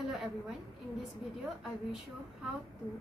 Hello everyone, in this video I will show how to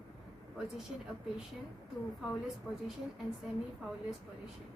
position a patient to Fowler's position and semi-Fowler's position.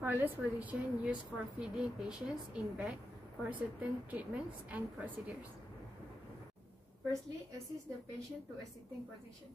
Fowler's position used for feeding patients in bed for certain treatments and procedures. Firstly, assist the patient to a sitting position.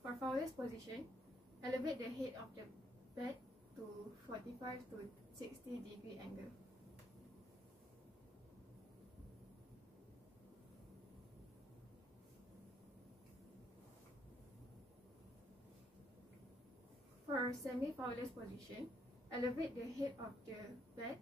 For Fowler's position, elevate the head of the bed to 45 to 60 degree angle. For semi-Fowler's position, elevate the head of the bed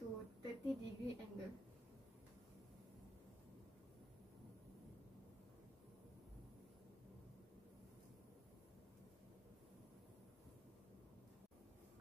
to 30 degree angle.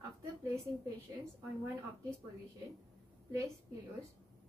After placing patients on one of these positions, place pillows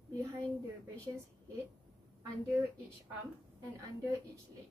behind the patient's head, under each arm and under each leg.